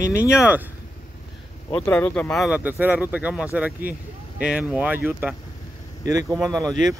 Mis niños, otra ruta más, la tercera ruta que vamos a hacer aquí en Moa, Utah. Miren cómo andan los jeeps.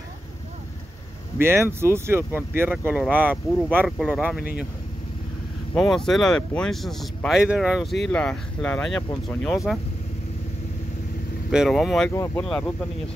Bien sucios con tierra colorada, puro barro colorado, mi niño. Vamos a hacer la de Poison Spider, algo así, la, la araña ponzoñosa. Pero vamos a ver cómo se pone la ruta, niños.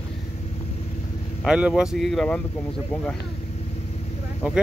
Ahí les voy a seguir grabando como se ponga. ¿Ok?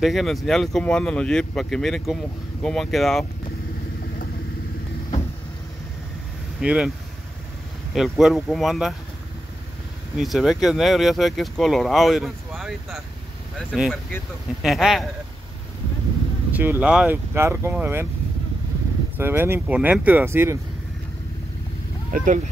Dejen enseñarles cómo andan los jeeps para que miren cómo, cómo han quedado. Miren el cuervo cómo anda. Ni se ve que es negro, ya se ve que es colorado. Miren. su hábitat. Parece Eh. puerquito. Chulada, el carro cómo se ven. Se ven imponentes así. miren. Ahí está el,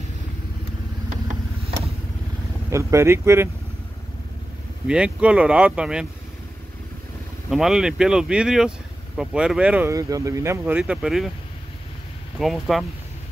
el perico, miren. Bien colorado también. Nomás le limpié los vidrios para poder ver de donde vinimos ahorita, pero cómo están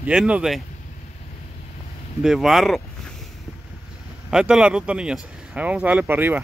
llenos de, de barro. Ahí está la ruta, niños. Ahí vamos a darle para arriba.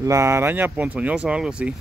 La araña ponzoñosa o algo así.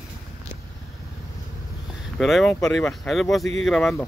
Pero ahí vamos para arriba. Ahí les voy a seguir grabando.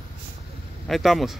Ahí estamos.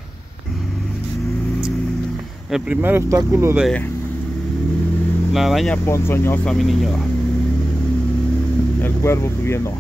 El primer obstáculo de la araña ponzoñosa, mi niño. El cuervo subiendo.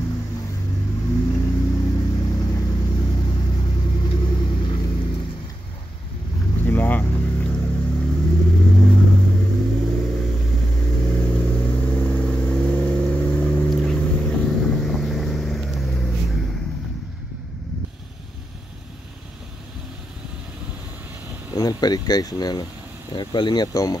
En el perication, míralo. A ver cuál línea toma.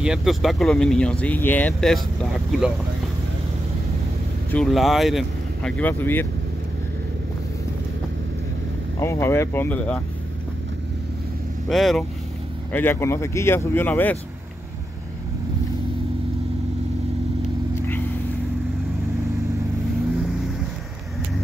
Siguiente obstáculo, mi niño. Siguiente obstáculo. Chulairen. Aquí va a subir. Vamos a ver por dónde le da. Pero él ya conoce aquí, ya subió una vez.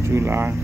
Chula.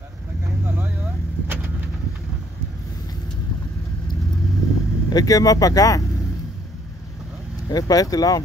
Está cayendo al hoyo, ¿verdad? Es que es más para acá. Es para este lado.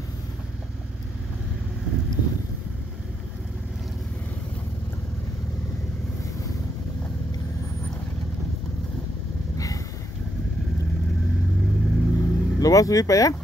¿Lo vas a subir para allá?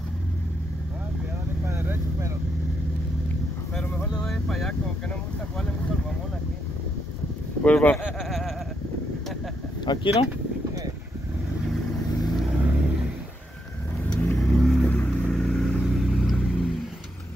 Voy a darle para derecho, pero. Pero mejor le doy para allá, como que no me gusta jugarle mucho al mamón aquí. Pues va. Aquí no.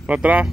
Para atrás.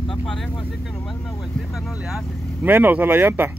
Está parejo, así que nomás una vueltita no le hace. Menos a la llanta.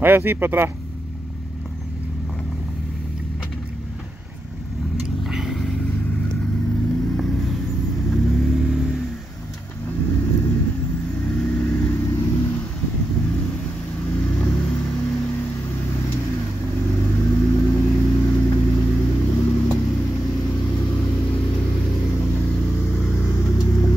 Ahí así, para atrás.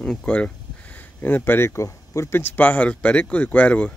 Un cuervo. Perico. Puro pinches pájaros, pericos y cuervos.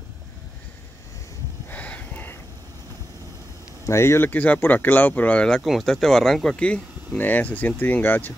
Ahí yo le quise dar por aquel lado, pero la verdad como está este barranco aquí, ne, se siente bien gacho.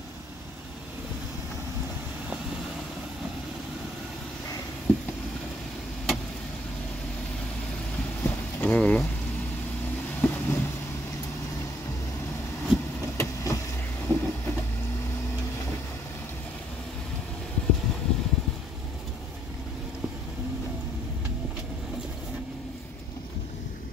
Mira nomás.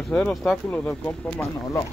Tercer obstáculo del compa Manolo.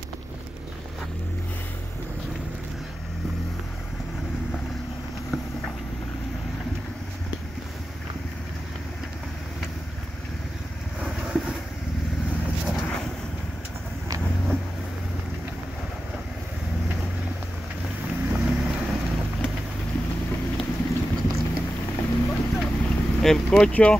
El cocho.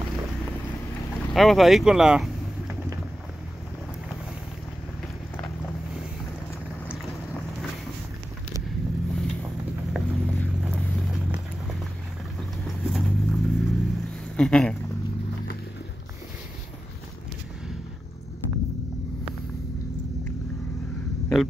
Vamos ahí con la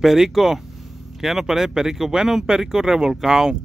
Perico, que ya no parece perico. Bueno, un perico revolcado.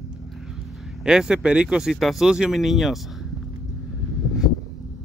Ese perico si está sucio, mis niños.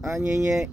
Ah, ñeñe.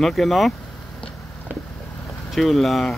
No que no. Chula.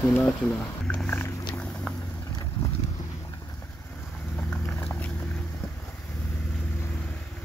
Chula, chula.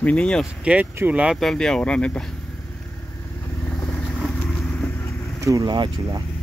Mis niños, qué chulata el día ahora, neta. Chula, chula.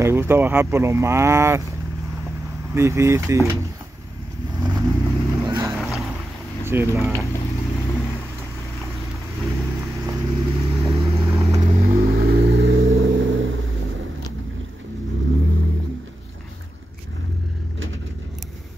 Me gusta bajar por lo más difícil. Sí, la...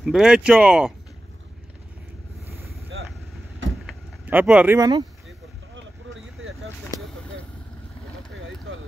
Derecho. Ya. Ahí por arriba, ¿no? Sí, por toda la pura orillita y acá se dio toqué. Como pegadito al.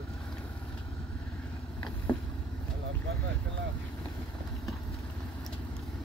a la barra de aquel lado.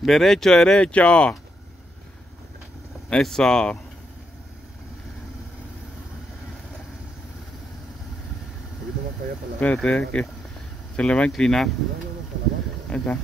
Derecho, derecho. Eso. Espérate, que se le va a inclinar. Ahí está.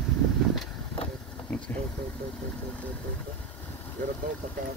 Sí. Todo, todo, todo, todo, todo, todo, todo. Y ahora todo para acá.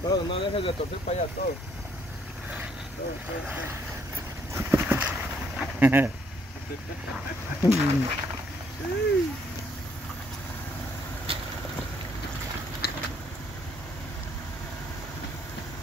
Todo, no dejes de torcer para allá, todo. Todo, todo, todo.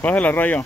Coge la rayo.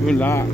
Chula.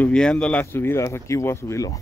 Subiendo las subidas, aquí voy a subirlo.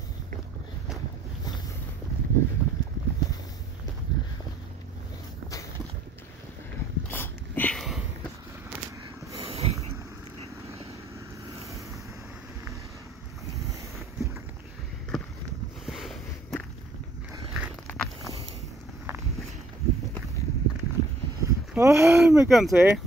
Ay, me cansé.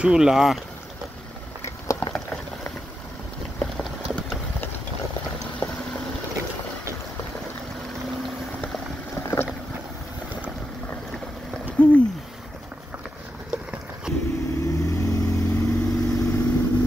Chula.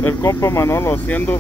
El compa Manolo haciendo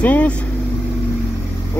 sus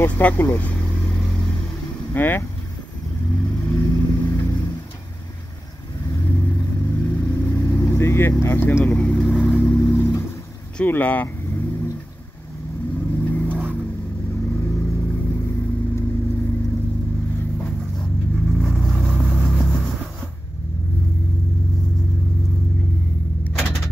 obstáculos. ¿Eh? Haciéndolo. Chula.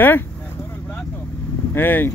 ¿Eh? Me atoro el brazo. Hey.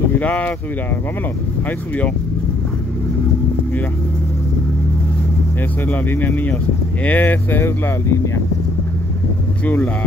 Subirá, subirá. Vámonos. Ahí subió. Mira. Esa es la línea, niños. Esa es la línea. Chula.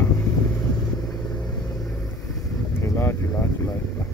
Chula, chula, chula, chula.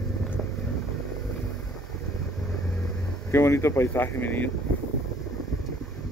Qué bonito paisaje, mi niño.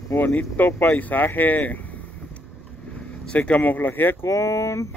Bonito paisaje. Se camuflajea con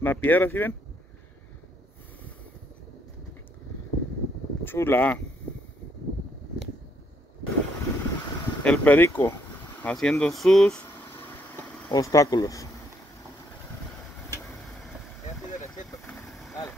la piedra, ¿sí ven? Chula. El perico haciendo sus obstáculos. Y así derechito. Dale.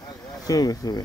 Dale, dale. Sube, sube.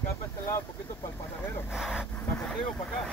Acá para este lado, poquito para el pasajero. Para contigo, para acá.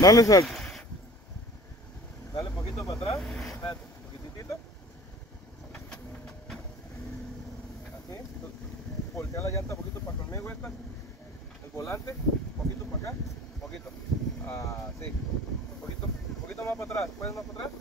Dale salto. Dale poquito para atrás. Espérate, poquitito. Así. Voltea la llanta poquito para conmigo esta. El volante. Poquito para acá. Poquito. Así. Poquito, poquito más para atrás. ¿Puedes más para atrás?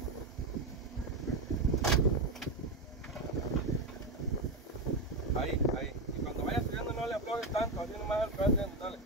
Ahí, ahí. Y cuando vayas subiendo no le aflojes tanto, así nomás al dale.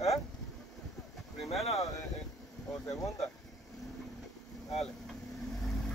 ¿Eh? Primera eh, eh, o segunda. Dale.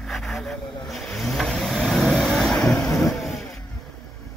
Dale, dale, dale.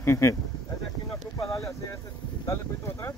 Ese aquí no ocupa, dale así, ese. Dale poquito atrás.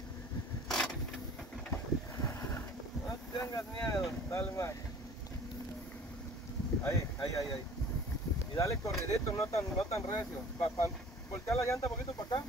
No tengas miedo, dale más. Ahí, ahí, ahí, ahí. Y dale corridito, no tan, no tan recio. Pa, pa, voltea la llanta un poquito para acá.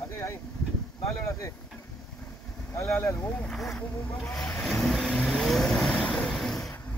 Así, ahí. Dale ahora sí. Dale, dale, al boom, boom, boom, boom, vamos.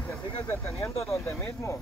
Te sigues deteniendo donde mismo.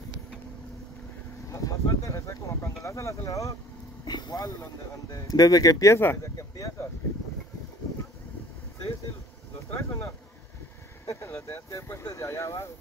No, no sueltes, es como cuando le el acelerador. Igual, donde, donde, Desde que empieza. desde que empiezas. Sí, sí, ¿los traes o no? los tienes que ir pues desde allá abajo,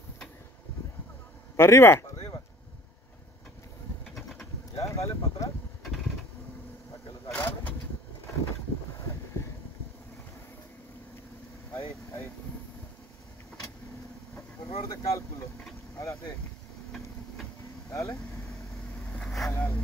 Para arriba. para arriba. Ya, dale para atrás. Para que los agarre. Ahí, ahí. Error de cálculo. Ahora sí. Dale. Dale, dale.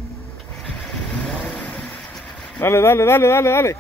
Dale, dale, dale, dale, dale.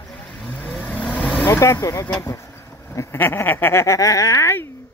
No tanto, no tanto. Ay.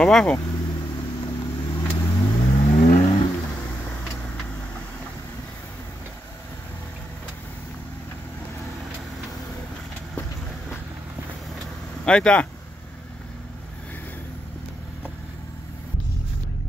Para abajo. Ahí está.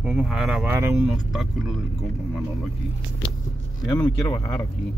vamos a grabar un obstáculo del compa Manolo aquí. Ya no me quiero bajar aquí.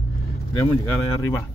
Queremos llegar allá arriba.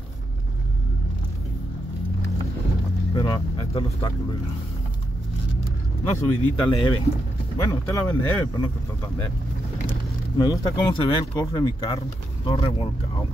Pero ahí está el obstáculo. Una subidita leve. Bueno, usted la ve leve, pero no que está tan leve. Me gusta cómo se ve el cofre de mi carro. Todo revolcado.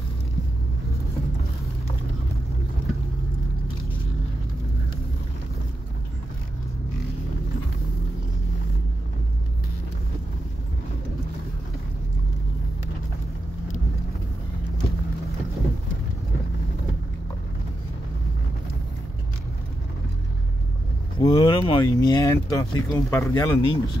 Puro movimiento, así como para arrullar a los niños.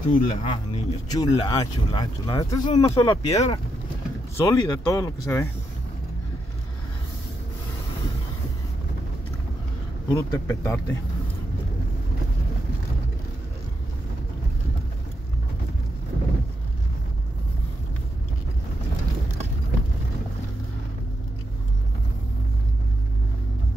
Chula, niños, chula, chula, chula. Esta es una sola piedra, sólida todo lo que se ve. Puro tepetate.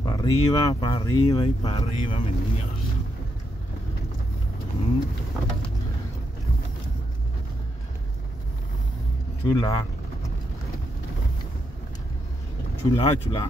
Para arriba, para arriba y para arriba, mis niños. Mm. Chula. Chula, chula.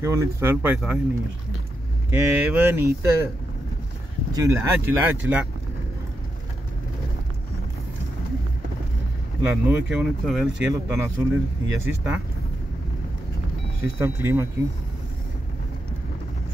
Qué bonito está el paisaje, niños. Qué bonito. Chula, chula, chula. Las nubes, qué bonito se ve el cielo tan azul y así está. Así está el clima aquí.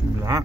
Chula.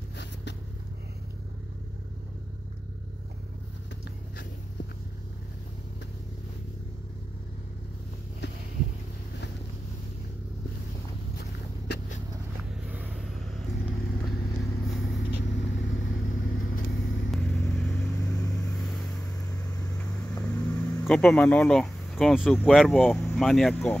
Compa Manolo con su cuervo maníaco.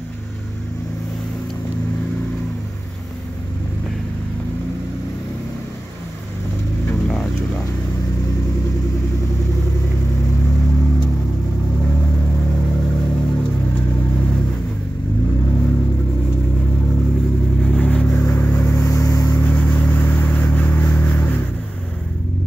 Chula, chula.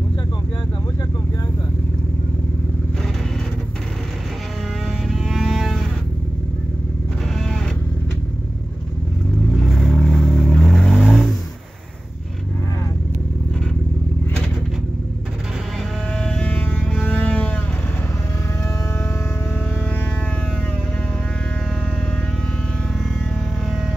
Mucha confianza, mucha confianza.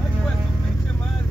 Ay, pues, su pinche madre.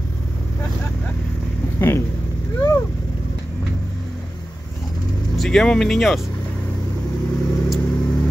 Seguimos, mis niños.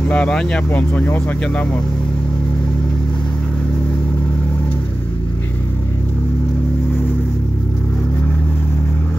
La araña ponzoñosa, aquí andamos.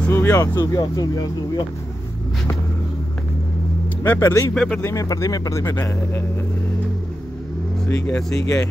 Subió, subió, subió, subió. Me perdí, me perdí, me perdí, me perdí. Me... Sigue, sigue.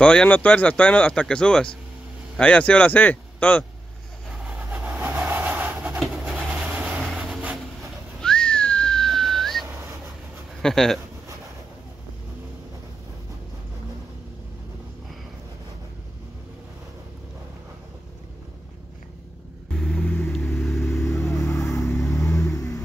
Todavía no tuerzas, todavía no, hasta que subas. Ahí así, ahora sí, todo.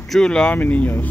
Chula, mis niños.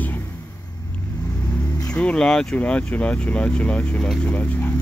Chula, chula, chula, chula, chula, chula, chula, chula.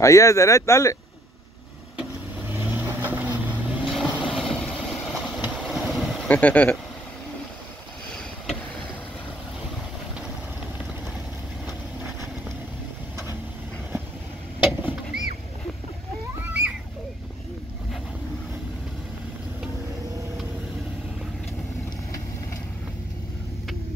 Ahí es derecho, dale.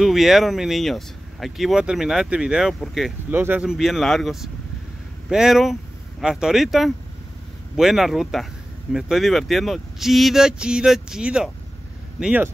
Subieron mis niños. Aquí voy a terminar este video porque luego se hacen bien largos. Pero hasta ahorita, buena ruta. Me estoy divirtiendo. Chido, chido, chido. Niños,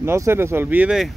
no se les olvide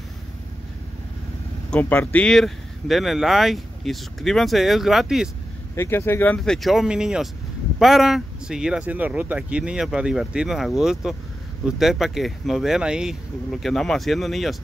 compartir, denle like y suscríbanse. Es gratis. Hay que hacer grandes de show, mis niños. Para seguir haciendo ruta aquí, niños, para divertirnos a gusto. Ustedes para que nos vean ahí lo que andamos haciendo, niños.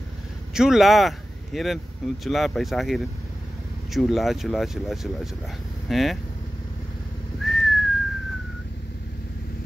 Chula. Miren, chula paisaje. Miren. Chula, chula, chula, chula, chula. ¿Eh?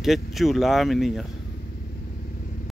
Qué chula, mis niños.